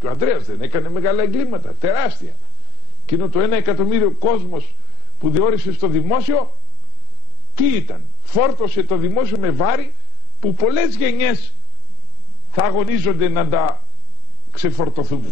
Και ο Ανδρέας δεν έκανε μεγάλα εγκλήματα, τεράστια. Και είναι το ένα εκατομμύριο κόσμος που διόρισε στο δημόσιο, τι ήταν; Φόρτωσε το δημόσιο με βάρη που πολλές γενιές θα αγωνίζονται να τα ξεφορτωθούν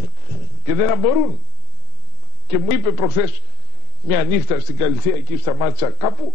και δεν θα μπορούν. Και μου είπε προχθές μια νύχτα στην Καλυθία εκεί σταμάτησα κάπου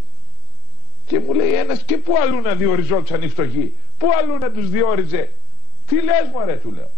και μου λέει ένας και πού αλλού να διοριζόντουσαν οι φτωχοί πού αλλού να τους διόριζε; Τι λες μου ρε του λέω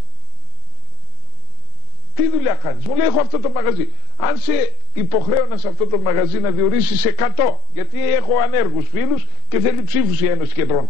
τι δουλειά κάνεις; Μου λέει έχω αυτό το μαγαζί αν σε υποχρέωνας σε αυτό το μαγαζί να διορίσεις 100 γιατί έχω ανέργους φίλους και θέλει ψήφους η Ένωση Κεντρών.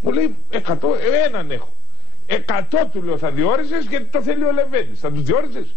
Μου λέει 100 έναν έχω 100 του λέω θα διόριζες γιατί το θέλει ο Λεβέντης θα τους διόριζες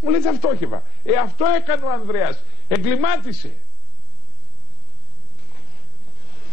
μου λέει θα φτώχευα ε αυτό έκανε ο Ανδρέας. Εγκλημάτισε.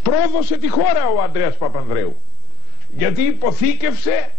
Πρόδωσε τη χώρα ο Ανδρέας Παπανδρέου. Γιατί υποθήκευσε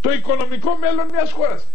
το οικονομικό μέλλον μιας χώρας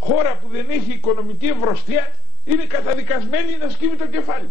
χώρα που δεν έχει οικονομική ευρωστία είναι καταδικασμένη να σκύβει το κεφάλι.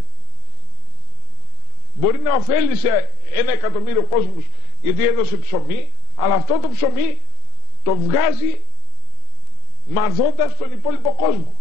Μπορεί να ωφέλησε ένα εκατομμύριο κόσμους γιατί έδωσε ψωμί αλλά αυτό το ψωμί το βγάζει μαρδώντας τον υπόλοιπο κόσμο.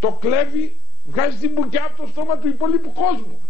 Το κλέβει βγάζει την μπουκιά από το στόμα του υπόλοιπου κόσμου.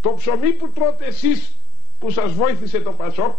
Το ψωμί που τρώτε εσείς που σας βοήθησε το Πασόκ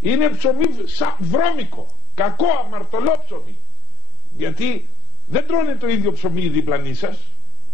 είναι ψωμί βρώμικο κακό αμαρτωλό ψωμί γιατί δεν τρώνε το ίδιο ψωμί οι διπλανοί σας.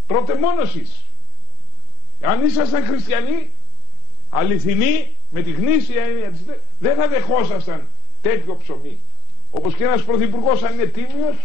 Τρώτε μόνος εσείς αν ήσασταν χριστιανοί αληθινοί με τη γνήσια έννοια της δεν θα δεχόσασταν τέτοιο ψωμί. Όπως και ένας πρωθυπουργός αν είναι τίμιος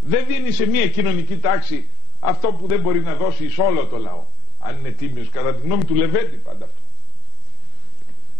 δεν δίνει σε μια κοινωνική τάξη αυτό που δεν μπορεί να δώσει σε όλο το λαό αν είναι τίμιος κατά τη γνώμη του Λεβέντη πάντα αυτό.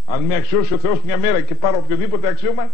Αν με αξιώσει ο Θεός μια μέρα και πάρω οποιοδήποτε αξίωμα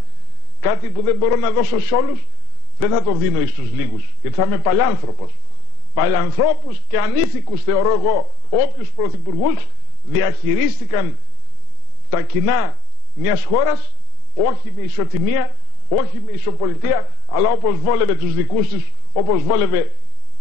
κάτι που δεν μπορώ να δώσω σε όλους δεν θα το δίνω εις τους λίγους γιατί θα είμαι παλιάνθρωπος. Παλιανθρώπους και ανήθικους θεωρώ εγώ. Όποιους πρωθυπουργούς διαχειρίστηκαν τα κοινά μιας χώρας όχι με ισοτιμία όχι με ισοπολιτεία αλλά όπως βόλευε τους δικούς τους όπως βόλευε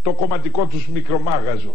το κομματικό τους μικρομάγαζο.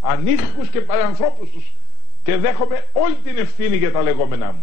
Ανήθικους και παλιανθρώπους τους. Και δέχομαι όλη την ευθύνη για τα λεγόμενά μου